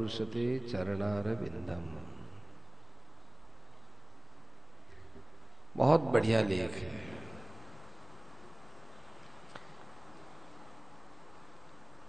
पुरुषते चरणार बिंदम बहुत बढ़िया लेख है।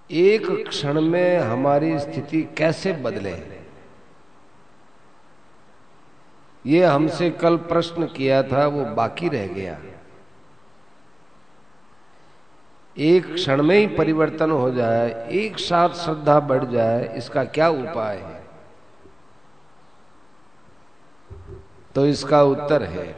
एक क्षण में हमारी स्थिति कैसे बदले? ये हमसे कल प्रश्न किया था, वो बाकी रह गया। एक क्षण में ही परिवर्तन हो जाए, एक साथ श्रद्धा बढ़ जाए, इसका क्या उपाय है? तो इसका उत्तर है,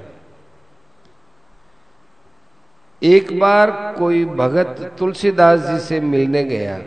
एक बार कोई भगत तुलसीदास जी से मिलने गया,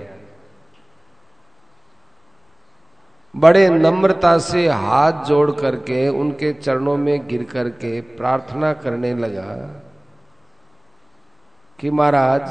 बड़े नम्रता से हाथ जोड़ करके उनके चरणों में गिर करके प्रार्थना करने लगा कि महाराज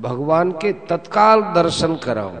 भगवान के तत्काल दर्शन कराओ।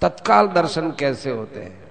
तत्काल दर्शन कैसे होते हैं?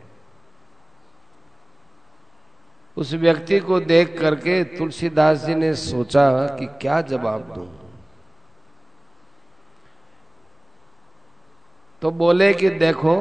उस व्यक्ति को देख करके तुलसीदास जी ने सोचा कि क्या जवाब दूँ। तो बोले कि देखो,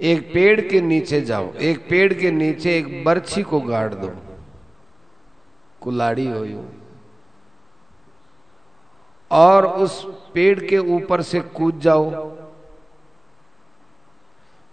एक पेड़ के नीचे जाओ, एक पेड़ के नीचे एक बर्छी को गाड़ दो। कुलाड़ी हो यू। और उस पेड़ के ऊपर से कूद जाओ।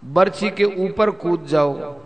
बर्छी के ऊपर कूद जाओ।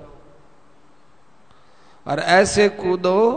और ऐसे कूदो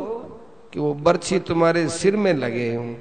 कि वो बर्छी तुम्हारे सिर में लगे हो।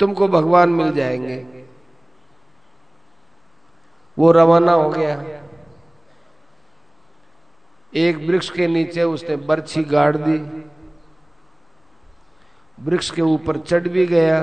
तुमको भगवान मिल जाएँगे। वो रवाना हो गया। एक वृक्ष के नीचे उसने बर्छी गाड़ दी। वृक्ष के ऊपर चढ़ भी गया।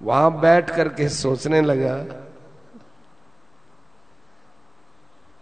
वहाँ बैठ करके सोचने लगा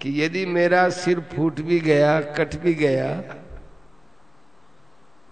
कि यदि मेरा सिर फूट भी गया, कट भी गया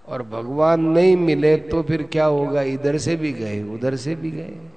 और भगवान नहीं मिले तो फिर क्या होगा? इधर से भी गए, उधर से भी गए।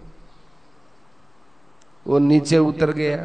वो नीचे उतर गया।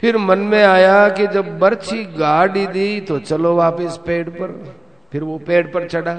फिर मन में आया कि जब बर्छी गाड़ी दी तो चलो वापस पेड़ पर। फिर वो पेड़ पर चढ़ा।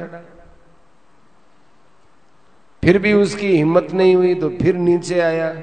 फिर भी उसकी हिम्मत नहीं हुई तो फिर नीचे आया।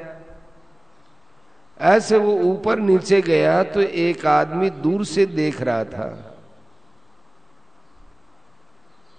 ऐसे वो ऊपर नीचे गया तो एक आदमी दूर से देख रहा था।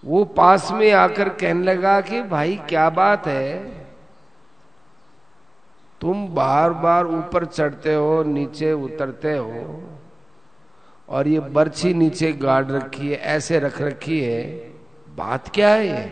वो पास में आकर कहने लगा कि, भाई, क्या बात है? तुम बार बार ऊपर चढ़ते हो, नीचे उतरते हो, और ये बर्छी नीचे गाड़ रखी है, ऐसे रख रखी है, बात क्या है ये?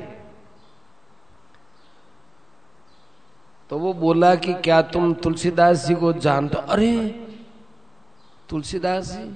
तो वो बोला कि क्या तुम तुलसीदास जी को जानते अरे, तुलसीदास जी,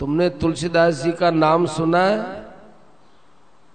तुमने तुलसीदास जी का नाम सुना है?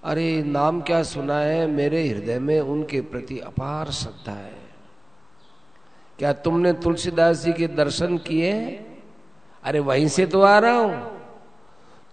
अरे, नाम क्या सुना है? मेरे हृदय में उनके प्रति अपार श्रद्धा है। क्या तुमने तुलसीदास जी के दर्शन किए? अरे, वहीं से तो आ रहा हूँ।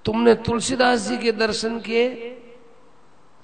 तुमने तुलसीदास जी के दर्शन किए?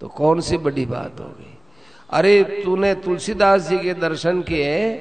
तो कौन सी बड़ी बात हो गई? अरे, तूने तुलसीदास जी के दर्शन किए?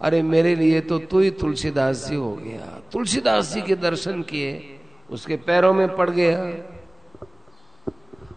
अरे, मेरे लिए तो तू ही तुलसीदास जी हो गया। तुलसीदास जी के दर्शन किए, उसके पैरों में पड़ गया।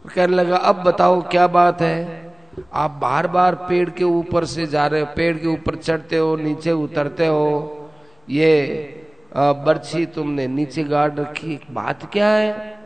कहने लगा, अब बताओ क्या बात है? आप बार बार पेड़ के ऊपर से जा रहे हो, पेड़ के ऊपर चढ़ते हो, नीचे उतरते हो। ये बर्छी तुमने नीचे गाड़ रखी बात क्या है?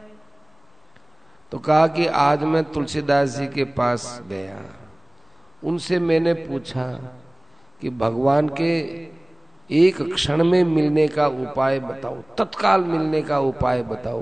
तो कहा कि, आज मैं तुलसीदास जी के पास गया। उनसे मैंने पूछा कि, भगवान के एक क्षण में मिलने का उपाय बताओ, तत्काल मिलने का उपाय बताओ।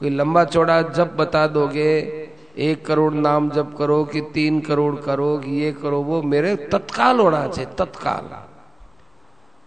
कोई लंबा चौड़ा जब बता दोगे एक करोड़ नाम जब करो कि तीन करोड़ करो कि ये करो, वो मेरे तत्काल होना चाहिए तत्काल।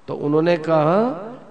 तो उन्होंने कहा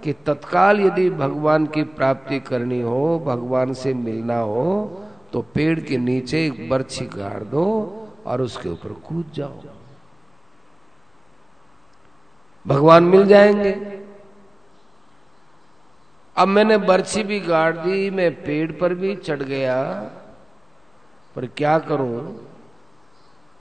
कि तत्काल यदि भगवान की प्राप्ति करनी हो, भगवान से मिलना हो तो पेड़ के नीचे एक बर्छी गाड़ दो और उसके ऊपर कूद जाओ। भगवान मिल जाएँगे। अब मैंने बर्छी भी गाड़ दी, मैं पेड़ पर भी चढ़ गया। पर क्या करूँ?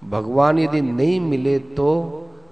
भगवान यदि नहीं मिले तो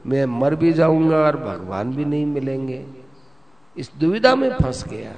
मैं मर भी जाऊँगा और भगवान भी नहीं मिलेंगे। इस दुविधा में फंस गया।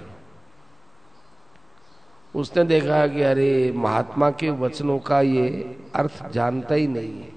उसने देखा कि अरे, महात्मा के वचनों का ये अर्थ जानता ही नहीं है।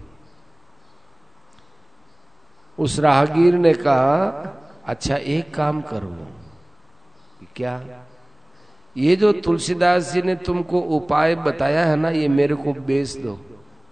उस राहगीर ने कहा अच्छा एक काम करो। क्या? ये जो तुलसीदास जी ने तुमको उपाय बताया है ना, ये मेरे को बेच दो।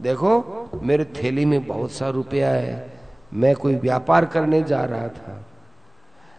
देखो, मेरे थैली में बहुत सा रुपया है। मैं कोई व्यापार करने जा रहा था।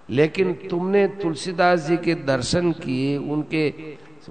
लेकिन तुमने तुलसीदास जी के दर्शन किए, उनके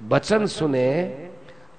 वचन सुने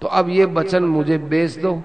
तो अब ये वचन मुझे बेच दो।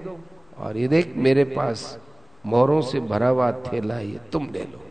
और ये देख, मेरे पास मोहरों से भरा हुआ थैला ये तुम ले लो।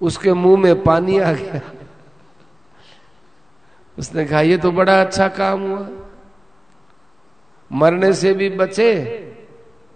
उसके मुँह में पानी आ गया। उसने कहा, ये तो बड़ा अच्छा काम हुआ। मरने से भी बचे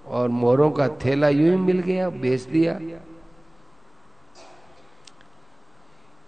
और मोरों का थैला यूँ ही मिल गया, बेच दिया।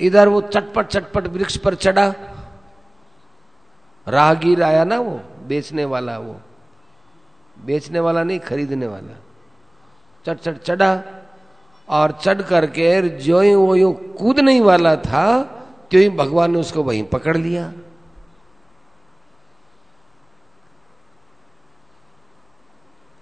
इधर वो चटपट चटपट वृक्ष पर चढ़ा। राहगीर आया ना वो, बेचने वाला वो। बेचने वाला नहीं, खरीदने वाला। चट चट चढ़ा और चढ़ करके जो ही वो यूँ कूदने वाला था ही भगवान ने उसको वहीं पकड़ लिया।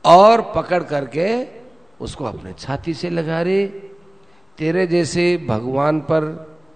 और पकड़ करके उसको अपने छाती से लगा रहे तेरे जैसे भगवान पर,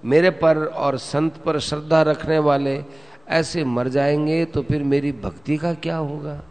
मेरे पर और संत पर श्रद्धा रखने वाले ऐसे मर जाएँगे तो फिर मेरी भक्ति का क्या होगा?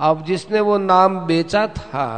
अब जिसने वो नाम बेचा था,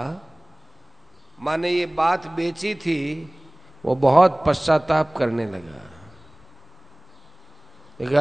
माने ये बात बेची थी वो बहुत पश्चाताप करने लगा।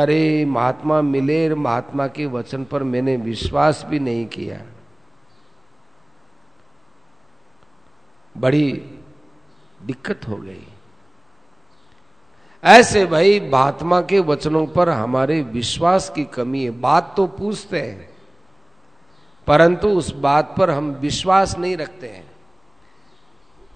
अरे महात्मा मिले महात्मा के वचन पर मैंने विश्वास भी नहीं किया। बड़ी दिक्कत हो गई। ऐसे भाई, महात्मा के वचनों पर हमारे विश्वास की कमी है। बात तो पूछते हैं, परंतु उस बात पर हम विश्वास नहीं रखते हैं।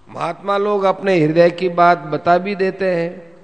महात्मा लोग अपने हृदय की बात बता भी देते हैं,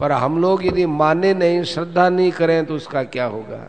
पर हम लोग यदि माने नहीं, श्रद्धा नहीं करें तो उसका क्या होगा?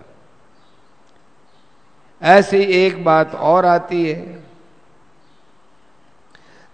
ऐसी एक बात और आती है।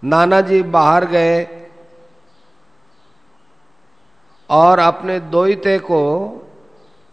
नाना जी बाहर गए और अपने दोते को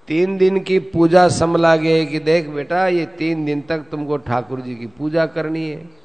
तीन दिन की पूजा समला गए कि देख बेटा, ये तीन दिन तक तुमको ठाकुर जी की पूजा करनी है।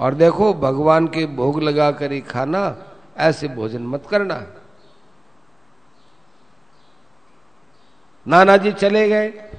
और देखो, भगवान के भोग लगा कर ही खाना, ऐसे भोजन मत करना। नाना जी चले गए।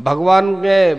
भगवान ने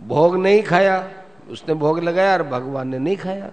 भोग नहीं खाया, उसने भोग लगाया और भगवान ने नहीं खाया।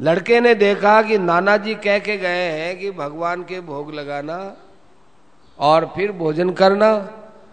लड़के ने देखा कि नाना जी कह के गए हैं कि भगवान के भोग लगाना और फिर भोजन करना।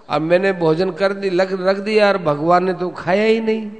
अब मैंने भोजन कर दी, लग, रख दिया और भगवान ने तो खाया ही नहीं।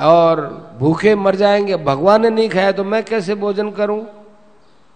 और भूखे मर जाएँगे। भगवान ने नहीं खाया तो मैं कैसे भोजन करूँ?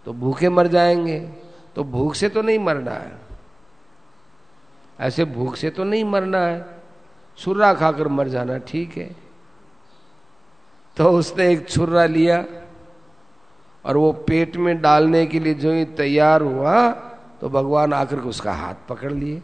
तो भूखे मर जाएँगे। तो भूख से तो नहीं मरना है। ऐसे भूख से तो नहीं मरना है। छुर्रा खाकर मर जाना ठीक है। तो उसने एक छुर्रा लिया। और वो पेट में डालने के लिए जो ही तैयार हुआ तो भगवान आकर के उसका हाथ पकड़ लिए।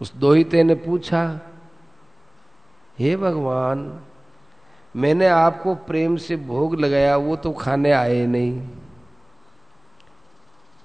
उस दोहिते ने पूछा, हे भगवान, मैंने आपको प्रेम से भोग लगाया, वो तो खाने आए नहीं।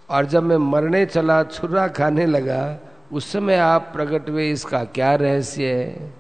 और जब मैं मरने चला छुरा खाने लगा, उस समय आप प्रकट हुए, इसका क्या रहस्य है?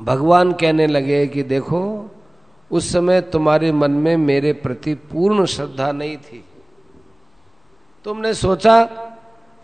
भगवान कहने लगे कि देखो, उस समय तुम्हारे मन में मेरे प्रति पूर्ण श्रद्धा नहीं थी। तुमने सोचा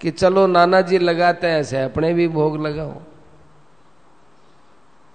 कि चलो नाना जी लगाते हैं ऐसे, अपने भी भोग लगाओ।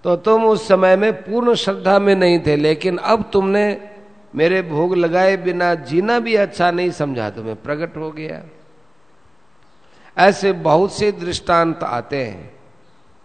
तो तुम उस समय में पूर्ण श्रद्धा में नहीं थे, लेकिन अब तुमने मेरे भोग लगाए बिना जीना भी अच्छा नहीं समझा तुम्हें, प्रकट हो गया। ऐसे बहुत से दृष्टांत आते हैं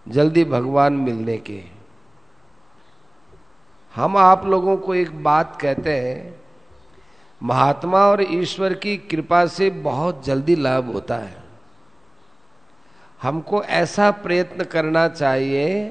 जल्दी भगवान मिलने के। हम आप लोगों को एक बात कहते हैं, महात्मा और ईश्वर की कृपा से बहुत जल्दी लाभ होता है। हमको ऐसा प्रयत्न करना चाहिए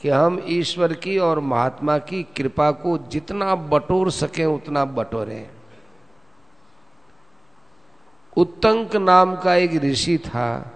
कि हम ईश्वर की और महात्मा की कृपा को जितना बटोर सके, उतना बटोरें। उत्तंक नाम का एक ऋषि था,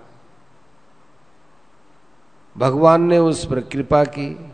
भगवान ने उस पर कृपा की।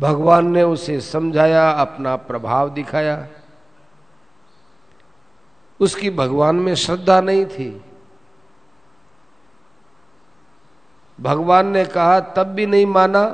भगवान ने उसे समझाया, अपना प्रभाव दिखाया। उसकी भगवान में श्रद्धा नहीं थी। भगवान ने कहा, तब भी नहीं माना।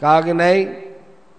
कहा कि नहीं,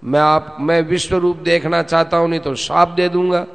मैं आप, मैं विश्व रूप देखना चाहता हूँ, नहीं तो शाप दे दूँगा।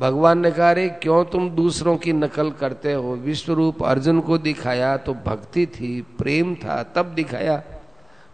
भगवान ने कहा रे क्यों तुम दूसरों की नकल करते हो? विश्व रूप अर्जुन को दिखाया तो भक्ति थी, प्रेम था, तब दिखाया।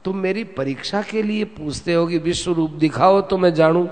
तुम मेरी परीक्षा के लिए पूछते हो कि विश्व रूप दिखाओ तो मैं जानू।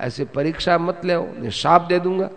ऐसे परीक्षा मत ले शाप दे दूँगा।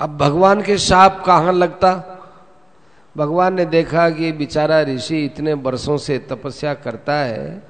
अब भगवान के शाप कहाँ लगता? भगवान ने देखा कि बेचारा ऋषि इतने वर्षों से तपस्या करता है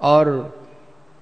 और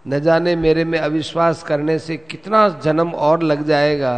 न जाने मेरे में अविश्वास करने से कितना जन्म और लग जाएगा।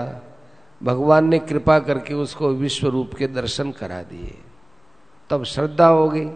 भगवान ने कृपा करके उसको विश्व रूप के दर्शन करा दिए। तब श्रद्धा हो गई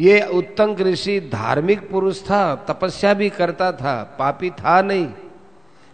ये उत्तंक ऋषि धार्मिक पुरुष था, तपस्या भी करता था, पापी था नहीं।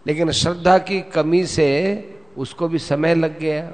लेकिन श्रद्धा की कमी से उसको भी समय लग गया।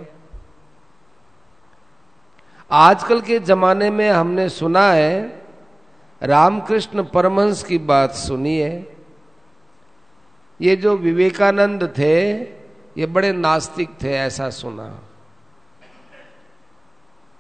आजकल के जमाने में हमने सुना है, रामकृष्ण परमहंस की बात सुनी है ये जो विवेकानंद थे, ये बड़े नास्तिक थे, ऐसा सुना।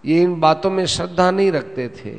ये इन बातों में श्रद्धा नहीं रखते थे।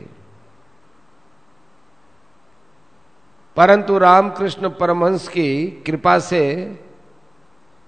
परंतु रामकृष्ण परमहंस की कृपा से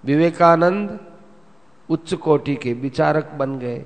विवेकानंद उच्च कोटि के विचारक बन गए।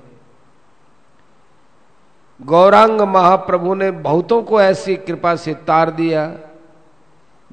गौरांग महाप्रभु ने बहुतों को ऐसी कृपा से तार दिया।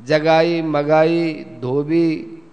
जगाई, मगाई, धोबी,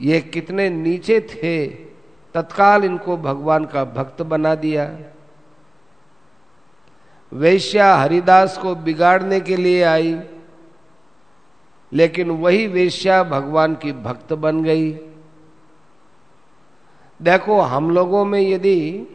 ये कितने नीचे थे। तत्काल इनको भगवान का भक्त बना दिया। वेश्या हरिदास को बिगाड़ने के लिए आई, लेकिन वही वेश्या भगवान की भक्त बन गई। देखो, हम लोगों में यदि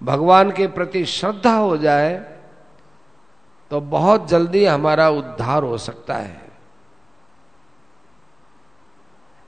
भगवान के प्रति श्रद्धा हो जाए तो बहुत जल्दी हमारा उद्धार हो सकता है।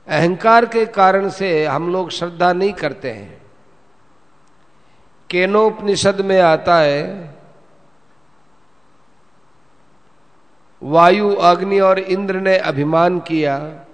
अहंकार के कारण से हम लोग श्रद्धा नहीं करते हैं। केनोपनिषद में आता है, वायु अग्नि और इंद्र ने अभिमान किया,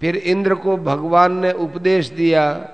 फिर इंद्र को भगवान ने उपदेश दिया,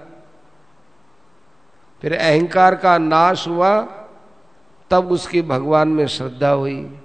फिर अहंकार का नाश हुआ, तब उसकी भगवान में श्रद्धा हुई।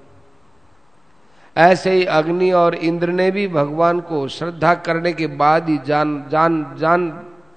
ऐसे ही अग्नि और इंद्र ने भी भगवान को श्रद्धा करने के बाद ही जान जान जान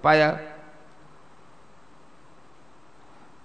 पाया।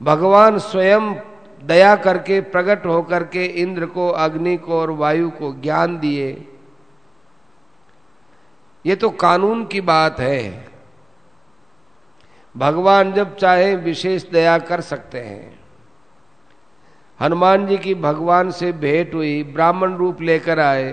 भगवान स्वयं दया करके, प्रकट होकर के इंद्र को, अग्नि को और वायु को ज्ञान दिए। ये तो कानून की बात है। भगवान जब चाहे विशेष दया कर सकते हैं। हनुमान जी की भगवान से भेंट हुई, ब्राह्मण रूप लेकर आए।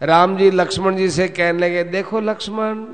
राम जी लक्ष्मण जी से कहने लगे, देखो लक्ष्मण,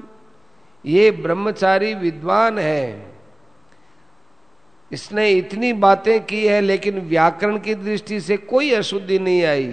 ये ब्रह्मचारी विद्वान है। इसने इतनी बातें की है, लेकिन व्याकरण की दृष्टि से कोई अशुद्धि नहीं आई।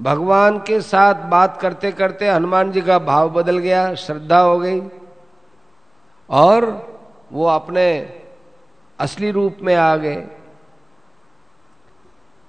भगवान के साथ बात करते करते हनुमान जी का भाव बदल गया, श्रद्धा हो गई और वो अपने असली रूप में आ गए।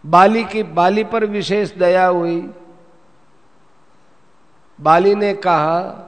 बाली की, बाली पर विशेष दया हुई। बाली ने कहा,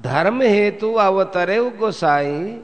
धर्म हेतु अवतरे गोसाई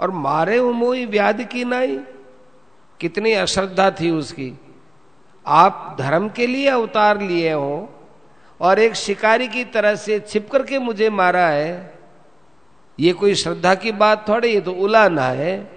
और मारे उमोई व्याध की नाई। कितनी अश्रद्धा थी उसकी। आप धर्म के लिए अवतार लिए हो और एक शिकारी की तरह से छिप करके मुझे मारा है। ये कोई श्रद्धा की बात थोड़ी, ये तो उलाना है।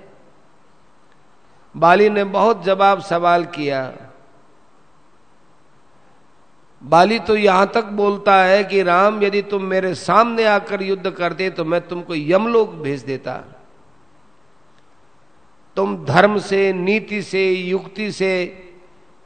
बाली ने बहुत जवाब सवाल किया। बाली तो यहाँ तक बोलता है कि राम, यदि तुम मेरे सामने आकर युद्ध करते तो मैं तुमको यमलोक भेज देता। तुम धर्म से, नीति से, युक्ति से,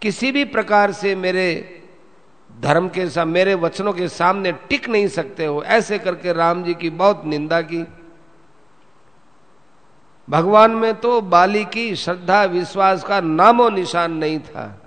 किसी भी प्रकार से मेरे धर्म के साथ मेरे वचनों के सामने टिक नहीं सकते हो। ऐसे करके राम जी की बहुत निंदा की। भगवान में तो बाली की श्रद्धा, विश्वास का नामो निशान नहीं था।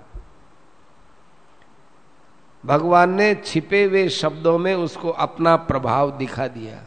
भगवान ने छिपे हुए शब्दों में उसको अपना प्रभाव दिखा दिया।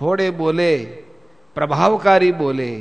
थोड़े बोले, प्रभावकारी बोले,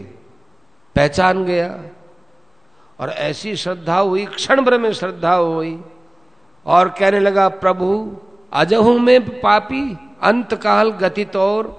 पहचान गया। और ऐसी श्रद्धा हुई, क्षण भर में श्रद्धा हुई। और कहने लगा, प्रभु, अजहू में पापी, अंत काल गति तौर।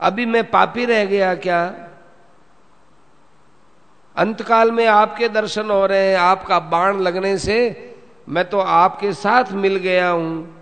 अभी मैं पापी रह गया क्या? अंतकाल में आपके दर्शन हो रहे हैं, आपका बाण लगने से मैं तो आपके साथ मिल गया हूँ।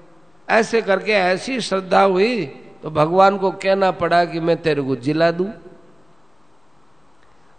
ऐसे करके ऐसी श्रद्धा हुई तो भगवान को कहना पड़ा कि मैं तेरे को जिला दू।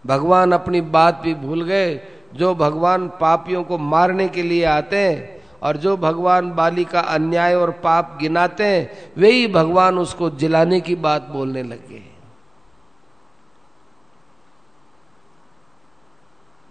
भगवान अपनी बात भी भूल गए। जो भगवान पापियों को मारने के लिए आते हैं और जो भगवान बाली का अन्याय और पाप गिनाते हैं, वे ही भगवान उसको जिलाने की बात बोलने लगे।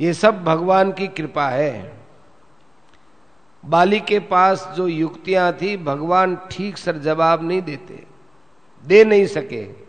ये सब भगवान की कृपा है। बाली के पास जो युक्तियाँ थी, भगवान ठीक सर जवाब नहीं देते, दे नहीं सके।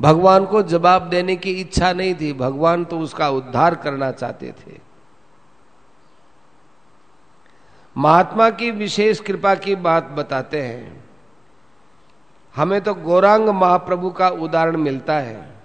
भगवान को जवाब देने की इच्छा नहीं थी। भगवान तो उसका उद्धार करना चाहते थे। महात्मा की विशेष कृपा की बात बताते हैं। हमें तो गौरांग महाप्रभु का उदाहरण मिलता है।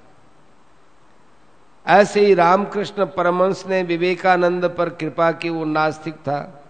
ऐसे ही रामकृष्ण परमंश ने विवेकानंद पर कृपा की वो नास्तिक था।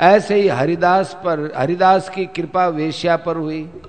ऐसे ही हरिदास पर, हरिदास की कृपा वेश्या पर हुई।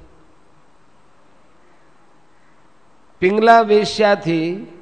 पिंगला वेश्या थी,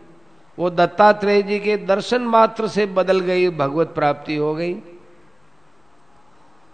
वो दत्तात्रेय जी के दर्शन मात्र से बदल गई, भगवत प्राप्ति हो गई।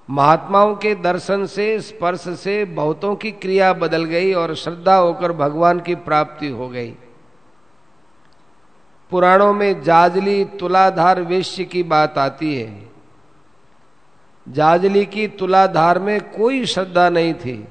महात्माओं के दर्शन से, स्पर्श से बहुतों की क्रिया बदल गई और श्रद्धा होकर भगवान की प्राप्ति हो गई। पुराणों में जाजली तुलाधार वेश्य की बात आती है। जाजली की तुलाधार में कोई श्रद्धा नहीं थी।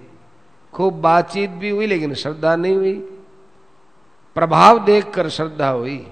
खूब बातचीत भी हुई, लेकिन श्रद्धा नहीं हुई। प्रभाव देखकर श्रद्धा हुई।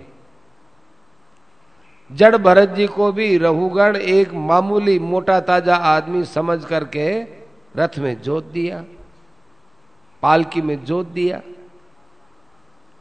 जड़ भरत जी को भी रहुगण एक मामूली मोटा ताज़ा आदमी समझ करके रथ में जोत दिया, पालकी में जोत दिया।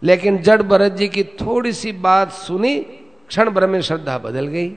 लेकिन जड़ भरत जी की थोड़ी सी बात सुनी, क्षण भर में श्रद्धा बदल गई।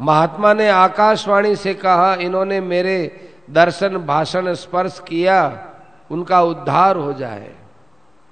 महात्मा ने आकाशवाणी से कहा, इन्होंने मेरे दर्शन, भाषण, स्पर्श किया, उनका उद्धार हो जाए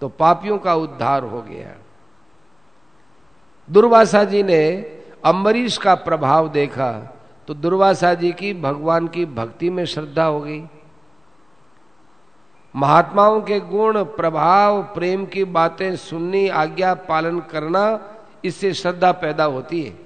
तो पापियों का उद्धार हो गया। दुर्वासा जी ने अम्बरीश का प्रभाव देखा तो दुर्वासा जी की भगवान की भक्ति में श्रद्धा हो गई। महात्माओं के गुण, प्रभाव, प्रेम की बातें सुननी, आज्ञा पालन करना, इससे श्रद्धा पैदा होती है।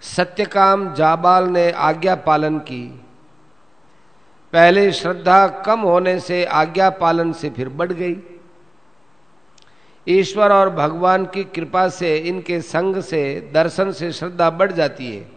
सत्यकाम जाबाल ने आज्ञा पालन की। पहले श्रद्धा कम होने से आज्ञा पालन से फिर बढ़ गई। ईश्वर और भगवान की कृपा से इनके संग से, दर्शन से श्रद्धा बढ़ जाती है।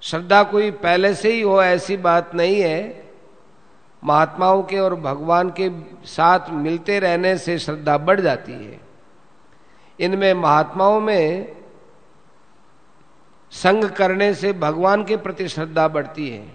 श्रद्धा कोई पहले से ही हो ऐसी बात नहीं है। महात्माओं के और भगवान के साथ मिलते रहने से श्रद्धा बढ़ जाती है। इनमें महात्माओं में संग करने से भगवान के प्रति श्रद्धा बढ़ती है।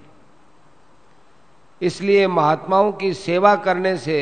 इसलिए महात्माओं की सेवा करने से,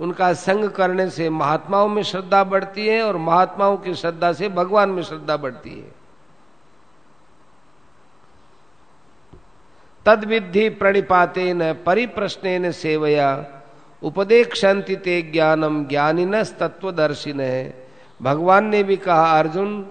उनका संग करने से महात्माओं में श्रद्धा बढ़ती है और महात्माओं की श्रद्धा से भगवान में श्रद्धा बढ़ती है। तद विधि प्रणिपाते न परिप्रश्न सेवया उपदेक्षंति ते ज्ञानम ज्ञानिन तत्वदर्शिन है भगवान ने भी कहा, अर्जुन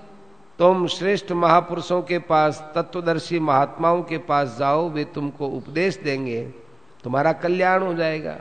तुम श्रेष्ठ महापुरुषों के पास, तत्वदर्शी महात्माओं के पास जाओ, वे तुमको उपदेश देंगे। तुम्हारा कल्याण हो जाएगा।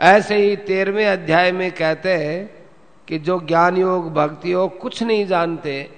ऐसे ही तेरहवें अध्याय में कहते हैं कि जो ज्ञान योग भक्ति योग कुछ नहीं जानते,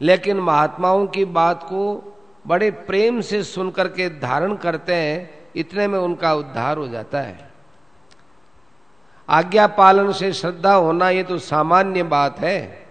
लेकिन महात्माओं की बात को बड़े प्रेम से सुनकर के धारण करते हैं, इतने में उनका उद्धार हो जाता है। आज्ञा पालन से श्रद्धा होना ये तो सामान्य बात है।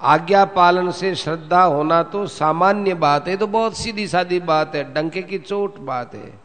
आज्ञा पालन से श्रद्धा होना तो सामान्य बात है तो बहुत सीधी सादी बात है, डंके की चोट बात है।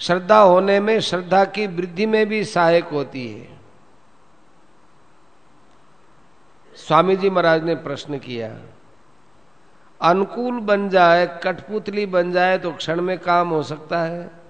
श्रद्धा होने में, श्रद्धा की वृद्धि में भी सहायक होती है। स्वामी जी महाराज ने प्रश्न किया, अनुकूल बन जाए, कठपुतली बन जाए तो क्षण में काम हो सकता है।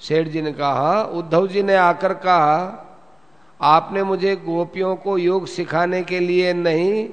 सेठ जी ने कहा, उद्धव जी ने आकर कहा, आपने मुझे गोपियों को योग सिखाने के लिए नहीं,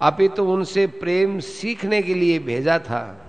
अभी तो उनसे प्रेम सीखने के लिए भेजा था।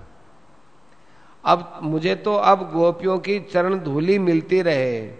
अब मुझे तो अब गोपियों की चरण धूली मिलती रहे।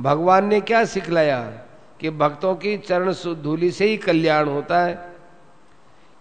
भगवान ने क्या सिखलाया? कि भक्तों की चरण धूली से ही कल्याण होता है।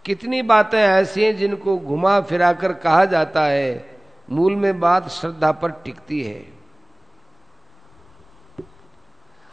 कितनी बातें ऐसी हैं जिनको घुमा फिराकर कहा जाता है। मूल में बात श्रद्धा पर टिकती है।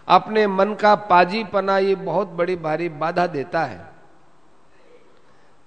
अपने मन का पाजीपना ये बहुत बड़ी भारी बाधा देता है।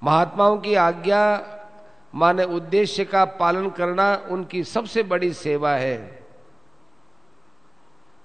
महात्माओं की आज्ञा माने उद्देश्य का पालन करना उनकी सबसे बड़ी सेवा है।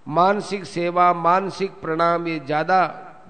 मानसिक सेवा, मानसिक प्रणाम ये ज़्यादा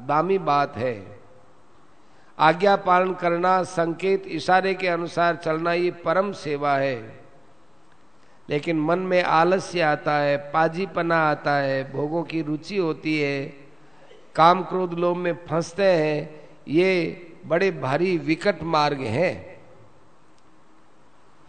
दामी बात है। आज्ञा पालन करना, संकेत इशारे के अनुसार चलना ये परम सेवा है। लेकिन मन में आलस्य आता है, पाजीपना आता है, भोगों की रुचि होती है, काम क्रोध लोभ में फंसते हैं, ये बड़े भारी विकट मार्ग हैं।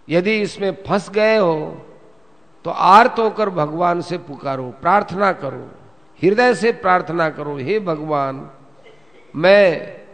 यदि इसमें फंस गए हो तो आर्त होकर भगवान से पुकारो, प्रार्थना करो, हृदय से प्रार्थना करो, हे भगवान, मैं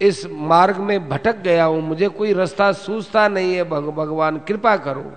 इस मार्ग में भटक गया हूँ मुझे कोई रास्ता सूझता नहीं है भग, भगवान कृपा करो।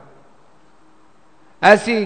ऐसी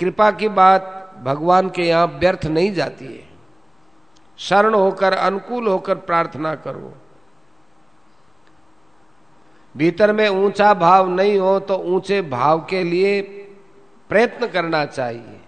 कृपा की बात भगवान के यहाँ व्यर्थ नहीं जाती है। शरण होकर अनुकूल होकर प्रार्थना करो। भीतर में ऊँचा भाव नहीं हो तो ऊँचे भाव के लिए प्रयत्न करना चाहिए।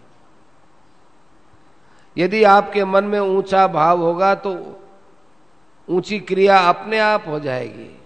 यदि आपके मन में ऊँचा भाव होगा तो ऊँची क्रिया अपने आप हो जाएगी।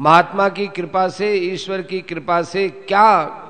महात्मा की कृपा से, ईश्वर की कृपा से क्या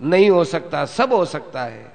नहीं हो सकता, सब हो सकता है।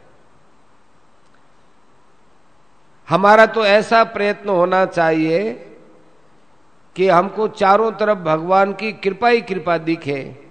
हमारा तो ऐसा प्रयत्न होना चाहिए कि हमको चारों तरफ़ भगवान की कृपा ही कृपा दिखे।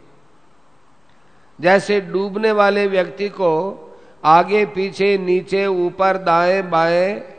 जैसे डूबने वाले व्यक्ति को आगे, पीछे, नीचे, ऊपर, दाएँ, बाएँ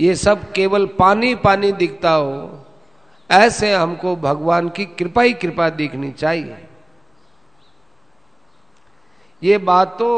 ये सब केवल पानी पानी दिखता हो, ऐसे हमको भगवान की कृपा ही कृपा दिखनी चाहिए। ये बात तो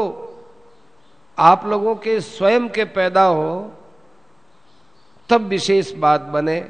आप लोगों के स्वयं के पैदा हो, तब विशेष बात बने।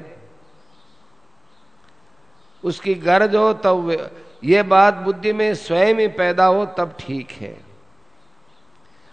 उसकी गर्ज हो तब ये बात बुद्धि में स्वयं ही पैदा हो तब ठीक है।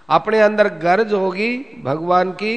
अपने अंदर गर्ज होगी भगवान की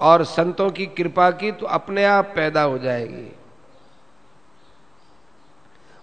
और संतों की कृपा की तो अपने आप पैदा हो जाएगी।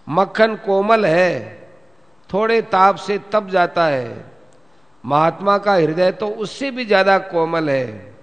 मक्खन कोमल है, थोड़े ताप से तप जाता है। महात्मा का हृदय तो उससे भी ज़्यादा कोमल है।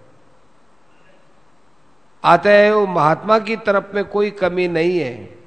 अतएव महात्मा की तरफ़ में कोई कमी नहीं है।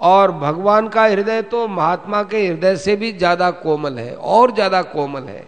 और भगवान का हृदय तो महात्मा के हृदय से भी ज़्यादा कोमल है, और ज़्यादा कोमल है।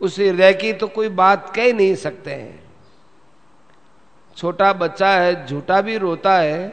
उस हृदय की तो कोई बात कह नहीं सकते हैं। छोटा बच्चा है, झूठा भी रोता है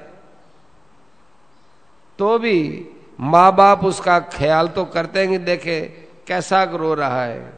तो भी माँ बाप उसका ख्याल तो करते हैं कि देखे कैसा रो रहा है।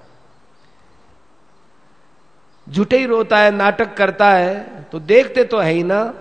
झूठे ही रोता है, नाटक करता है तो देखते तो है ही ना।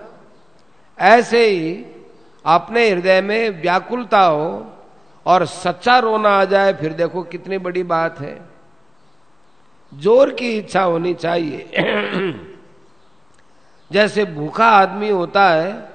ऐसे ही अपने हृदय में व्याकुलता हो और सच्चा रोना आ जाए, फिर देखो कितनी बड़ी बात है। ज़ोर की इच्छा होनी चाहिए। जैसे भूखा आदमी होता है,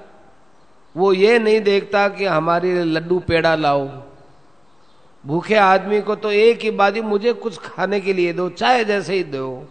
वो ये नहीं देखता कि हमारे लड्डू पेड़ा लाओ भूखे आदमी को तो एक ही बात, मुझे कुछ खाने के लिए दो चाहे जैसे ही दो।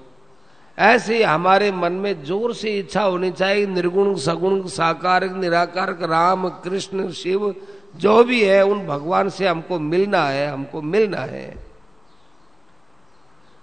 ऐसे हमारे मन में ज़ोर से इच्छा होनी चाहिए, निर्गुण, सगुण, साकार, निराकार, राम, कृष्ण, शिव, जो भी है, उन भगवान से हमको मिलना है, हमको मिलना है।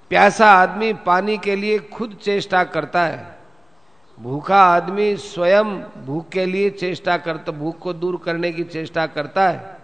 प्यासा आदमी पानी के लिए खुद चेष्टा करता है। भूखा आदमी स्वयं भूख के लिए चेष्टा करता, भूख को दूर करने की चेष्टा करता है।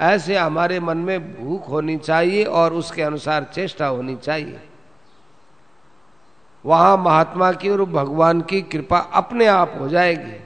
ऐसे हमारे मन में भूख होनी चाहिए और उसके अनुसार चेष्टा होनी चाहिए। वहाँ महात्मा की और भगवान की कृपा अपने आप हो जाएगी।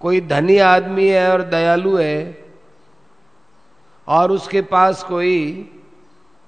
कोई धनी आदमी है और दयालु है और उसके पास कोई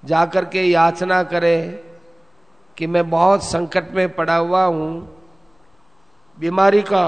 जाकर के याचना करे कि मैं बहुत संकट में पड़ा हुआ हूँ। बीमारी का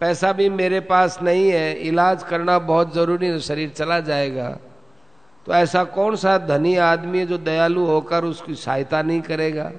पैसा भी मेरे पास नहीं है, इलाज करना बहुत ज़रूरी है शरीर चला जाएगा। तो ऐसा कौन सा धनी आदमी है जो दयालु होकर उसकी सहायता नहीं करेगा?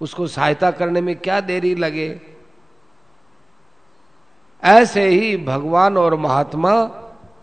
उसको सहायता करने में क्या देरी लगे? ऐसे ही भगवान और महात्मा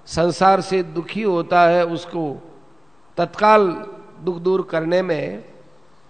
संसार से दुखी होता है, उसको तत्काल दुख दूर करने में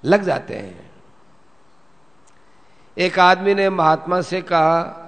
लग जाते हैं। एक आदमी ने महात्मा से कहा,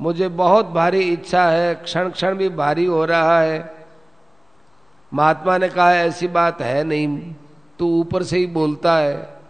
मुझे बहुत भारी इच्छा है क्षण क्षण भी भारी हो रहा है। महात्मा ने कहा, ऐसी बात है नहीं, तू ऊपर से ही बोलता है।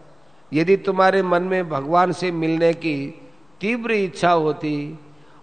यदि तुम्हारे मन में भगवान से मिलने की तीव्र इच्छा होती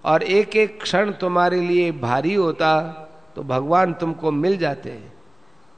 और एक एक क्षण तुम्हारे लिए भारी होता तो भगवान तुमको मिल जाते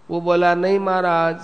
वो बोला, नहीं महाराज,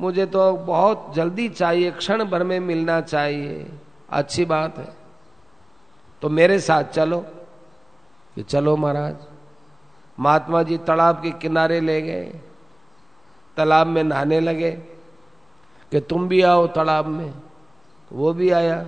मुझे तो बहुत जल्दी चाहिए, क्षण भर में मिलना चाहिए। अच्छी बात है। तो मेरे साथ चलो। कि चलो महाराज। महात्मा जी तालाब के किनारे ले गए। तालाब में नहाने लगे कि तुम भी आओ तालाब में। वो भी आया।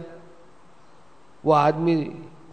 वो आदमी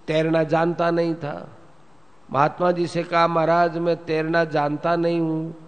तैरना जानता नहीं था। महात्मा जी से कहा, महाराज, मैं तैरना जानता नहीं हूँ।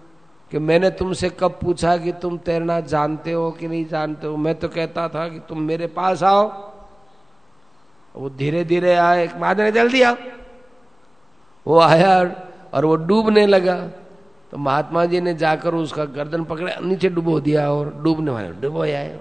कि मैंने तुमसे कब पूछा कि तुम तैरना जानते हो कि नहीं जानते हो? मैं तो कहता था कि तुम मेरे पास आओ। वो धीरे धीरे आए महाराज जल्दी आओ। वो आया और वो डूबने लगा। तो महात्मा जी ने जाकर उसका गर्दन पकड़े, नीचे डुबो दिया और डूबने वाले, डुबो आए।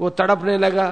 वो तड़पने लगा।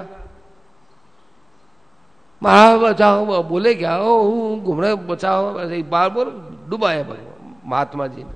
महाराज, बचाओ, बोले, क्या ओ घूम रहे बचाओ। ही बार बोल डुबाया। महात्मा जी ने।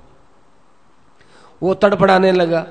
वो तड़पड़ाने लगा।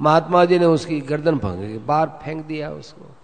महात्मा जी ने उसकी गर्दन के बार फेंक दिया उसको।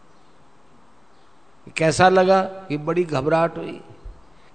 कैसा लगा कि बड़ी घबराहट हुई।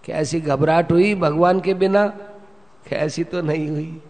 कि ऐसी घबराहट हुई भगवान के बिना कि ऐसी तो नहीं हुई।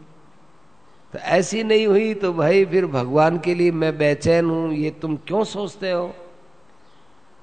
तो ऐसी नहीं हुई तो भाई फिर भगवान के लिए मैं बेचैन हूँ, ये तुम क्यों सोचते हो?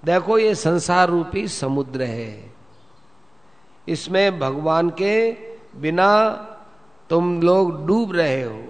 देखो ये संसार रूपी समुद्र है। इसमें भगवान के बिना तुम लोग डूब रहे हो।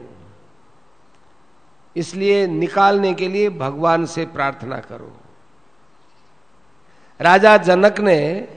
इसलिए निकालने के लिए भगवान से प्रार्थना करो। राजा जनक ने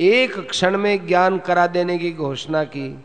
एक क्षण में ज्ञान करा देने की घोषणा की।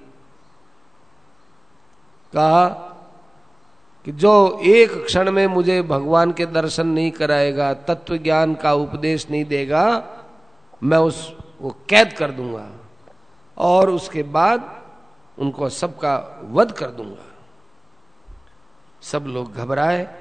कहा कि जो एक क्षण में मुझे भगवान के दर्शन नहीं कराएगा, तत्व ज्ञान का उपदेश नहीं देगा, मैं उस, वो कैद कर दूँगा। और उसके बाद उनको सबका वध कर दूँगा। सब लोग घबराए,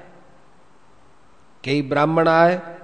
कई ब्राह्मण आए,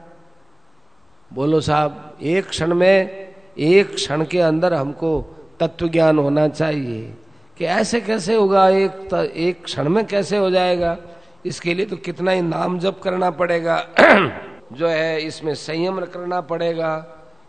बोलो साहब, एक क्षण में, एक क्षण के अंदर हमको तत्व ज्ञान होना चाहिए कि ऐसे कैसे होगा, एक एक क्षण में कैसे हो जाएगा? इसके लिए तो कितना ही नाम जप करना पड़ेगा, जो है इसमें संयम करना पड़ेगा,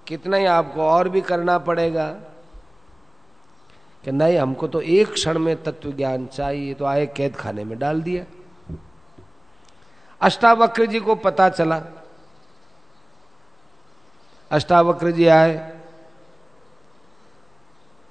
कितना ही आपको और भी करना पड़ेगा। कि नहीं, हमको तो एक क्षण में तत्व ज्ञान चाहिए तो आए कैद खाने में डाल दिया। अष्टावक्र जी को पता चला। अष्टावक्र जी आए।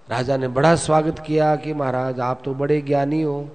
राजा ने बड़ा स्वागत किया कि महाराज, आप तो बड़े ज्ञानी हो।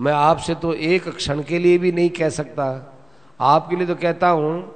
मैं आपसे तो एक क्षण के लिए भी नहीं कह सकता। आपके लिए तो कहता हूँ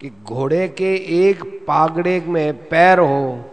कि घोड़े के एक पागड़े में पैर हो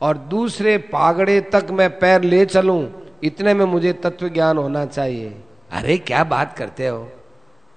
और दूसरे पागड़े तक मैं पैर ले चलूँ, इतने में मुझे तत्व ज्ञान होना चाहिए। अरे, क्या बात करते हो?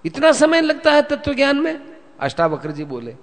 इतना समय लगता है तत्व ज्ञान में? अष्टावक्र जी बोले,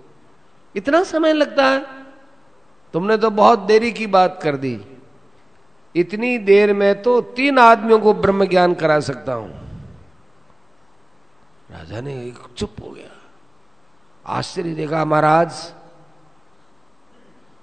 इतना समय लगता है? तुमने तो बहुत देरी की बात कर दी। इतनी देर में तो तीन आदमियों को ब्रह्म ज्ञान करा सकता हूँ। राजा ने चुप हो गया। आश्चर्य देखा महाराज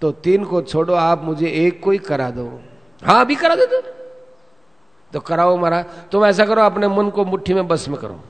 तो तीन को छोड़ो, आप मुझे एक को ही करा दो। हाँ अभी करा दे तो कराओ महाराज, तुम ऐसा करो, अपने मन को मुट्ठी में बस में करो।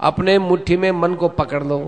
अपने मुट्ठी में मन को पकड़ लो।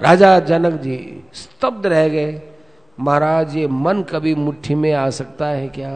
राजा जनक जी स्तब्ध रह गए। महाराज, ये मन कभी मुट्ठी में आ सकता है क्या?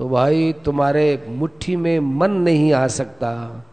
तो भाई तुम्हारे मुट्ठी में मन नहीं आ सकता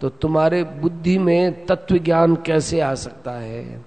तो तुम्हारे बुद्धि में तत्व ज्ञान कैसे आ सकता है?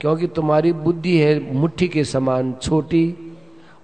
क्योंकि तुम्हारी बुद्धि है मुट्ठी के समान छोटी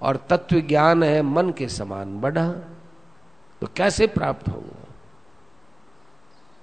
और तत्व ज्ञान है मन के समान बड़ा तो कैसे प्राप्त होगा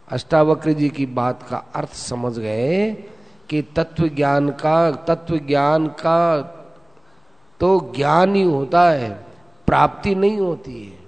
अष्टावक्र जी की बात का अर्थ समझ गए कि तत्व ज्ञान का तत्व ज्ञान का तो ज्ञान ही होता है। प्राप्ति नहीं होती है।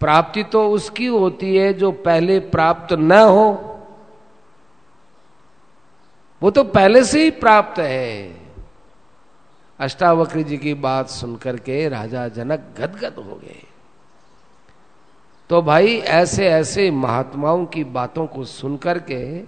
प्राप्ति तो उसकी होती है जो पहले प्राप्त न हो। वो तो पहले से ही प्राप्त है। अष्टावक्र जी की बात सुनकर के राजा जनक गदगद हो गए। तो भाई, ऐसे ऐसे महात्माओं की बातों को सुनकर के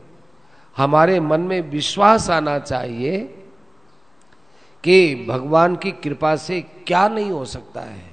हमारे मन में विश्वास आना चाहिए कि भगवान की कृपा से क्या नहीं हो सकता है?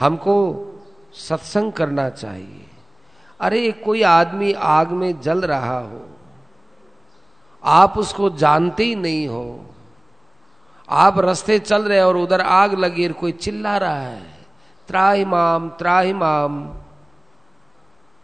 हमको सत्संग करना चाहिए। अरे, कोई आदमी आग में जल रहा हो, आप उसको जानते ही नहीं हो, आप रास्ते चल रहे और उधर आग लगी और कोई चिल्ला रहा है त्राहिमाम त्राहिमाम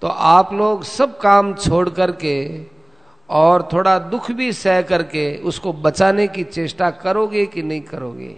तो आप लोग सब काम छोड़ करके और थोड़ा दुख भी सह करके उसको बचाने की चेष्टा करोगे कि नहीं करोगे?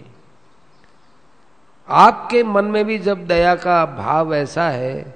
आपके मन में भी जब दया का भाव ऐसा है,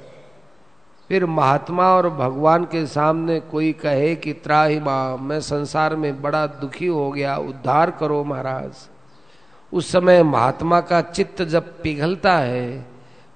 फिर महात्मा और भगवान के सामने कोई कहे कि, त्राही माँ मैं संसार में बड़ा दुखी हो गया, उद्धार करो महाराज। उस समय महात्मा का चित्त जब पिघलता है,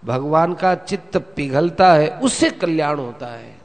भगवान का चित्त पिघलता है, उससे कल्याण होता है।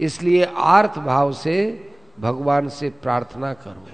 इसलिए आर्थ भाव से भगवान से प्रार्थना करो,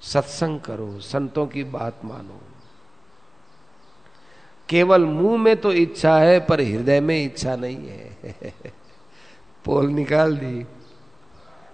सत्संग करो, संतों की बात मानो। केवल मुँह में तो इच्छा है, पर हृदय में इच्छा नहीं है। पोल निकाल दी।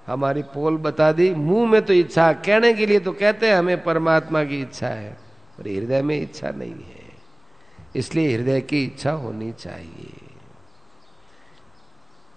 हमारी पोल बता दी, मुँह में तो इच्छा, कहने के लिए तो कहते हैं, हमें परमात्मा की इच्छा है, पर हृदय में इच्छा नहीं है। इसलिए हृदय की इच्छा होनी चाहिए।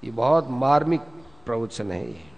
ये बहुत मार्मिक प्रवचन है ये।